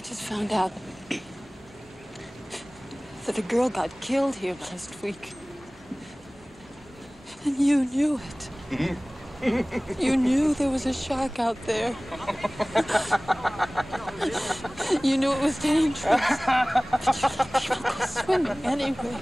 I just found out that a girl got killed here last week. And you knew it. Mm-hmm. You knew there was a shark out there. You knew it was dangerous. But you let people go swimming anyway.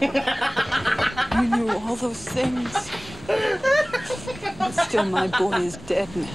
You knew all those things. But still, my boy is dead now.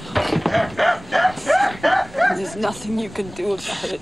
And there's nothing you can do about it.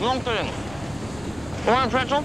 Long don't think. Want a pretzel?